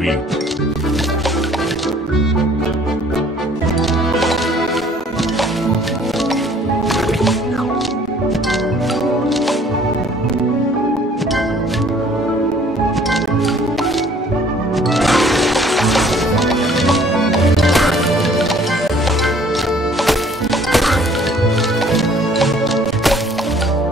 week.